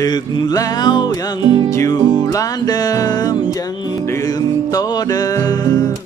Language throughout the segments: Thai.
ดึกแล้วยังอยู่ร้านเดิม ยังดื่มโต๊ะเดิม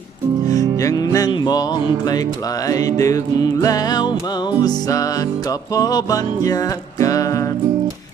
ยังนั่งมองไกลๆดึกแล้วเมาสาดก็เพราะบรรยากาศ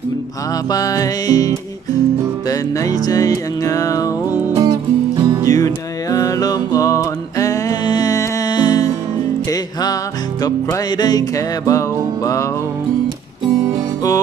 มันพาไป แต่ในใจยังเหงา อยู่ในอารมณ์อ่อนแอเฮฮากับใครได้แค่เบาๆโอ้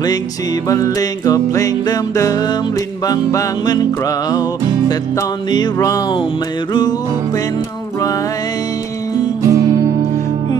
เพลงที่บรรเลงก็เพลงเดิมๆลิ้นบางๆเหมือนกราวแต่ตอนนี้เราไม่รู้เป็นอะไร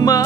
เมา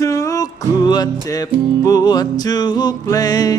ทุกขวดเจ็บปวดทุกเพลง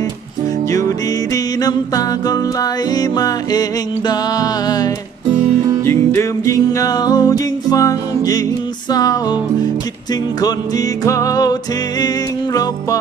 อยู่ดีๆน้ำตาก็ไหลมาเองได้ ยิ่งดื่มยิ่งเหงา ยิ่งฟังยิ่งเศร้า คิดถึงคนที่เขาทิ้งเราไป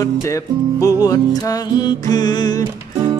วดเจ็บปวดทั้งคืน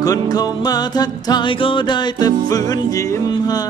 คนเข้ามาทักทายก็ได้แต่ฝืนยิ้มให้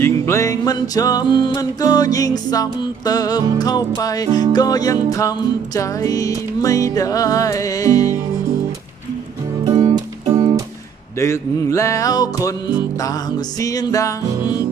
ยิ่งเพลงมันชมมันก็ยิ่งซ้ำเติมเข้าไป ก็ยังทำใจไม่ได้ดึกแล้วคนต่างก็เสียงดัง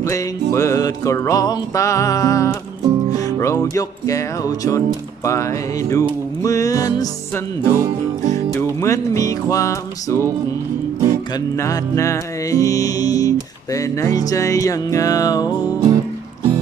เพลงเปิดก็ร้องตาม เรายกแก้วชนไป ดูเหมือนสนุก ดูเหมือนมีความสุข ขนาดไหน แต่ในใจยังเหงา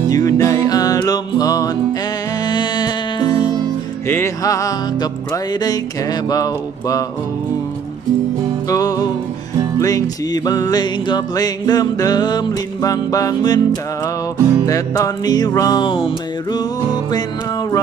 อยู่ในอารมณ์อ่อนแอ เฮฮากับใครได้แค่เบาๆโอ้ เพลงที่บรรเลงก็เพลงเดิมเดิมลิ้นบางบางเหมือนเก่า แต่ตอนนี้เราไม่รู้เป็นอะไร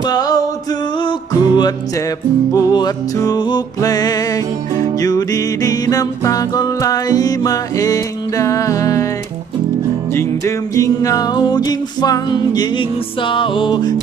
เมาทุกขวดเจ็บปวดทุกเพลง อยู่ดีๆน้ำตาก็ไหลมาเองได้ ยิ่งดื่มยิ่งเหงา ยิ่งฟังยิ่งเศร้า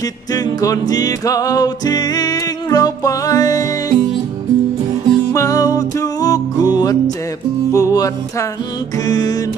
คิดถึงคนที่เขาทิ้ง ดเจ็บปวดทั้งคืน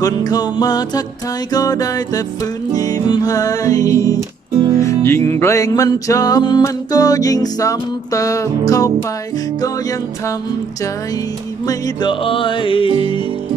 คนเข้ามาทักทายก็ได้แต่ฝืนยิ้มให้ ยิ่งเพลงมันชมมันก็ยิ่งซ้ำเติมเข้าไป ก็ยังทำใจไม่ได้